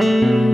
Música